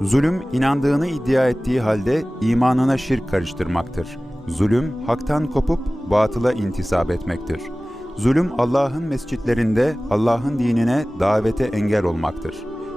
Zulüm, inandığını iddia ettiği halde imanına şirk karıştırmaktır. Zulüm, haktan kopup batıla intisap etmektir. Zulüm, Allah'ın mescitlerinde Allah'ın dinine davete engel olmaktır.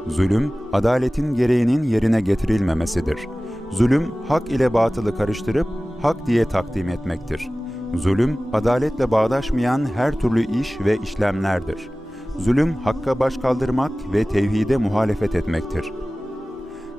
Zulüm, adaletin gereğinin yerine getirilmemesidir. Zulüm, hak ile batılı karıştırıp hak diye takdim etmektir. Zulüm, adaletle bağdaşmayan her türlü iş ve işlemlerdir. Zulüm, hakka baş kaldırmak ve tevhide muhalefet etmektir.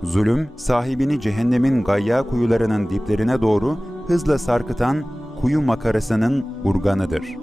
Zulüm, sahibini cehennemin gayya kuyularının diplerine doğru hızla sarkıtan kuyu makarasının urganıdır.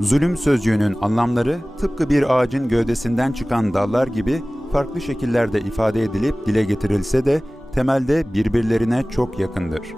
Zulüm sözcüğünün anlamları tıpkı bir ağacın gövdesinden çıkan dallar gibi farklı şekillerde ifade edilip dile getirilse de temelde birbirlerine çok yakındır.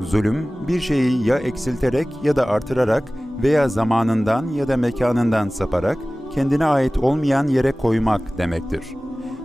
Zulüm, bir şeyi ya eksilterek ya da artırarak veya zamanından ya da mekanından saparak kendine ait olmayan yere koymak demektir.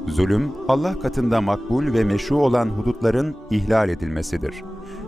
Zulüm, Allah katında makbul ve meşru olan hudutların ihlal edilmesidir.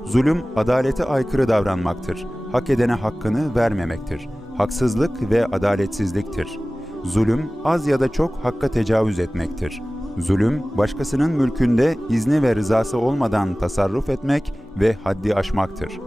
Zulüm, adalete aykırı davranmaktır. Hak edene hakkını vermemektir. Haksızlık ve adaletsizliktir. Zulüm, az ya da çok hakka tecavüz etmektir. Zulüm, başkasının mülkünde izni ve rızası olmadan tasarruf etmek ve haddi aşmaktır.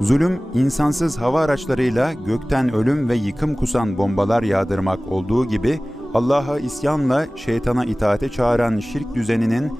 Zulüm, insansız hava araçlarıyla gökten ölüm ve yıkım kusan bombalar yağdırmak olduğu gibi Allah'a isyanla şeytana itaate çağıran şirk düzeninin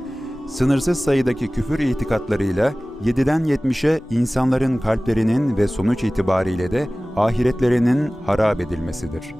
sınırsız sayıdaki küfür itikatlarıyla 7'den 70'e insanların kalplerinin ve sonuç itibariyle de ahiretlerinin harap edilmesidir.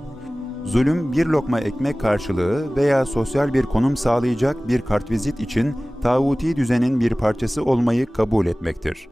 Zulüm bir lokma ekmek karşılığı veya sosyal bir konum sağlayacak bir kartvizit için tağuti düzenin bir parçası olmayı kabul etmektir.